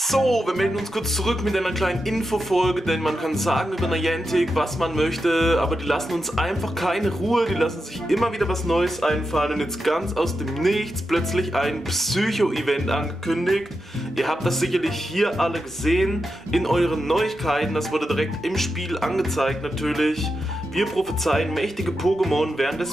So, wir melden uns kurz zurück mit einer kleinen Infofolge, denn man kann sagen über Niantic, was man möchte, aber die lassen uns einfach keine Ruhe, die lassen sich immer wieder was Neues einfallen und jetzt ganz aus dem Nichts plötzlich ein Psycho-Event angekündigt. Ihr habt das sicherlich hier alle gesehen in euren Neuigkeiten, das wurde direkt im Spiel angezeigt natürlich. Wir prophezeien mächtige Pokémon während des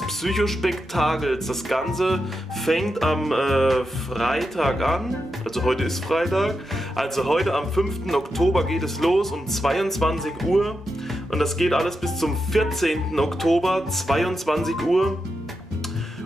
Psychospektakels. Das Ganze fängt am äh, Freitag an, also heute ist Freitag. Also heute am 5. Oktober geht es los um 22 Uhr und das geht alles bis zum 14. Oktober 22 Uhr.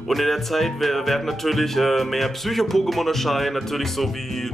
Und in der Zeit werden natürlich äh, mehr Psycho-Pokémon erscheinen, natürlich so wie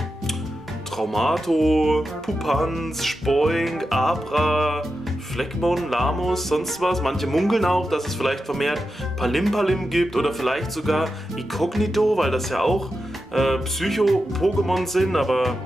Traumato, Pupans, Spoink, Abra, Fleckmon, Lamos, sonst was. Manche munkeln auch, dass es vielleicht vermehrt Palimpalim gibt oder vielleicht sogar Incognito, weil das ja auch äh, Psycho-Pokémon sind, aber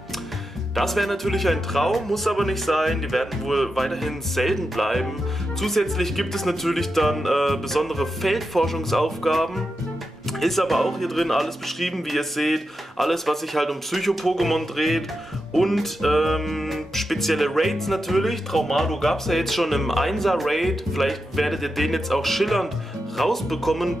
das wäre natürlich ein Traum, muss aber nicht sein. Die werden wohl weiterhin selten bleiben. Zusätzlich gibt es natürlich dann äh, besondere Feldforschungsaufgaben. Ist aber auch hier drin alles beschrieben, wie ihr seht. Alles, was sich halt um Psycho-Pokémon dreht. Und ähm, spezielle Raids natürlich. Traumado gab es ja jetzt schon im 1er Raid. Vielleicht werdet ihr den jetzt auch schillernd rausbekommen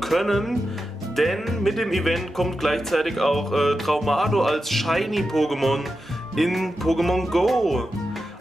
können. Denn mit dem Event kommt gleichzeitig auch äh, Traumado als Shiny Pokémon in Pokémon Go.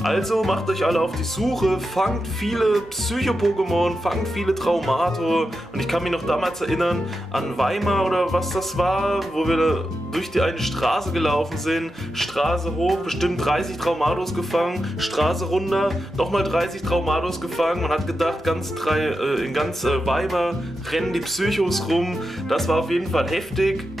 Also macht euch alle auf die Suche, fangt viele Psycho-Pokémon, fangt viele Traumato. Und ich kann mich noch damals erinnern an Weimar oder was das war, wo wir durch die eine Straße gelaufen sind. Straße hoch, bestimmt 30 Traumatos gefangen. Straße runter, nochmal 30 Traumatos gefangen. Man hat gedacht, ganz drei, äh, in ganz äh, Weimar rennen die Psychos rum. Das war auf jeden Fall heftig,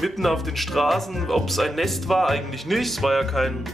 mitten auf den Straßen. Ob es ein Nest war, eigentlich nicht. Es war ja kein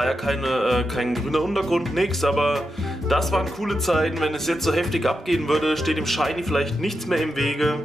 war ja keine, äh, kein grüner Untergrund, nix, aber das waren coole Zeiten. Wenn es jetzt so heftig abgehen würde, steht dem Shiny vielleicht nichts mehr im Wege.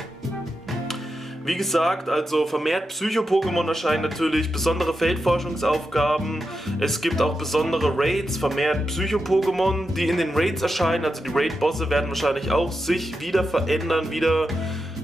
Wie gesagt, also vermehrt Psycho-Pokémon erscheinen natürlich, besondere Feldforschungsaufgaben. Es gibt auch besondere Raids, vermehrt Psycho-Pokémon, die in den Raids erscheinen. Also die Raid-Bosse werden wahrscheinlich auch sich wieder verändern, wieder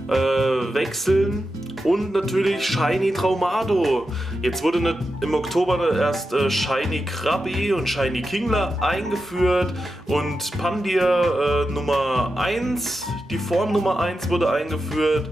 äh, wechseln. Und natürlich Shiny Traumado. Jetzt wurde ne, im Oktober erst äh, Shiny Krabby und Shiny Kingler eingeführt. Und Pandir äh, Nummer 1, die Form Nummer 1 wurde eingeführt.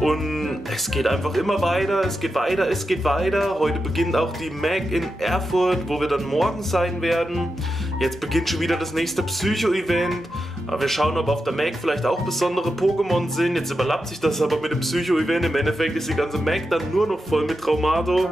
Und es geht einfach immer weiter, es geht weiter, es geht weiter. Heute beginnt auch die Mag in Erfurt, wo wir dann morgen sein werden. Jetzt beginnt schon wieder das nächste Psycho-Event. Aber wir schauen, ob auf der Mac vielleicht auch besondere Pokémon sind. Jetzt überlappt sich das aber mit dem Psycho-Event. Im Endeffekt ist die ganze Mac dann nur noch voll mit Traumado.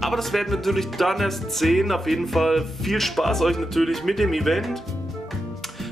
Aber das werden wir natürlich dann erst sehen. Auf jeden Fall viel Spaß euch natürlich mit dem Event.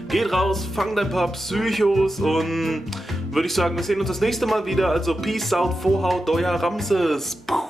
Geht raus, fangt ein paar Psychos und würde ich sagen, wir sehen uns das nächste Mal wieder. Also Peace out, Vorhaut, euer Ramses. Puh.